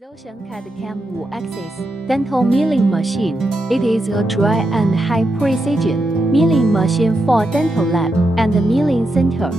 Zotion CAD-CAM Wu-axis dental milling machine. It is a dry and high precision milling machine for dental lab and milling center.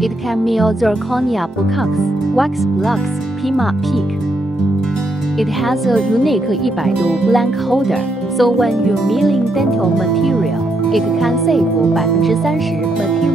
It can mill zirconia bocax, wax blocks, Pima PEEK. It has a unique 100 blank holder, so when you're milling dental material, it can save 30% material.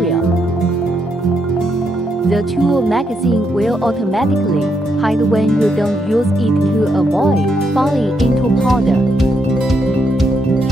The tool magazine will automatically hide when you don't use it to avoid falling into powder.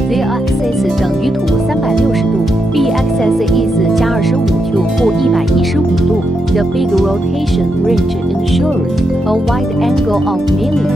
Z axis 等于图三百六十度，B axis is 加二十五 to 负一百一十五度。The big rotation range ensures a wide angle of milling,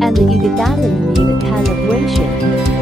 and it doesn't need calibration.